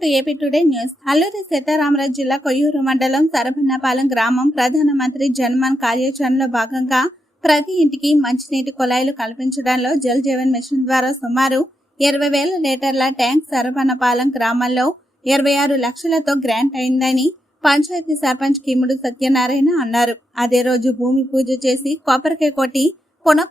Welcome to AP today news. Alluri Sitarama Raju జిల్లా కొయ్యూరు మండలం సరభన్నపాలెం గ్రామం ప్రధానమంత్రి జన్మన్ కార్యాచరణలో భాగంగా ప్రతి ఇంటికి మంచినీటి కుళాయిలు కల్పించడంలో జల్ జీవన్ మిషన్ ద్వారా సుమారు ఇరవై వేల లీటర్ల ట్యాంక్ సరభన్నపాలెం గ్రామంలో ఇరవై ఆరు లక్షలతో గ్రాంట్ అయిందని పంచాయతీ సర్పంచ్ కిముడు సత్యనారాయణ అన్నారు. అదే రోజు భూమి పూజ చేసి కొబ్బరికాయ కొట్టి పునః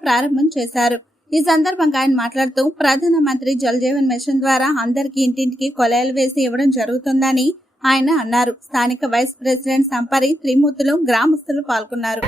ప్రారంభం చేశారు. ఈ సందర్భంగా ఆయన మాట్లాడుతూ ప్రధానమంత్రి జలజీవన్ మిషన్ ద్వారా అందరికీ ఇంటింటికి కొలాయిలు వేసి ఇవ్వడం జరుగుతుందని ఆయన అన్నారు. స్థానిక వైస్ ప్రెసిడెంట్ సంపరి త్రిమూర్తులు గ్రామస్తులు పాల్గొన్నారు.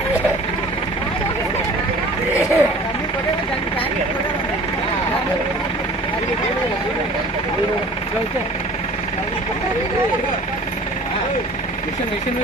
మిషన్ మిషన్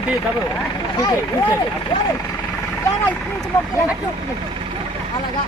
दे तब नीचे नीचे यार आई पूछ मत अलगा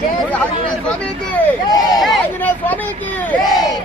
जय आंजनेय स्वामी की आंजनेय स्वामी की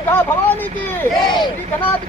कहा भवानी की श्री गणाथ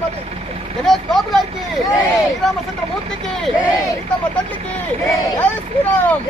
गणेश बाबूलाल की श्री रामचंद्र मूर्ति की सीता मदन की जय श्री राम।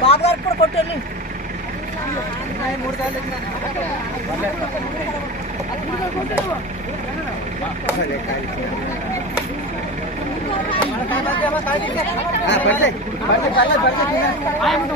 బాబు గారికి కూడా కొట్టండి స్టాక్ కాయ ఏతకాయ స్టాక్ ఆంజనేయ స్వామి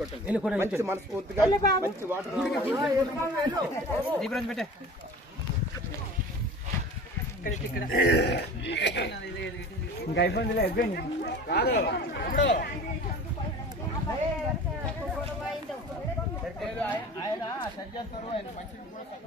కొట్టండి వెళ్ళి కొట్టండి. మంచి మనస్ఫూర్తిగా మంచి వాటర్ దీపరాజు పెట్టే ఇంకా అయిపోయింది అయిపోయింది కాదు ఇప్పుడు ఏదో ఆయన- ఆయన సెట్ చేస్తారు ఆయన మంచిది కూడా చక్కగా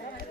Yeah.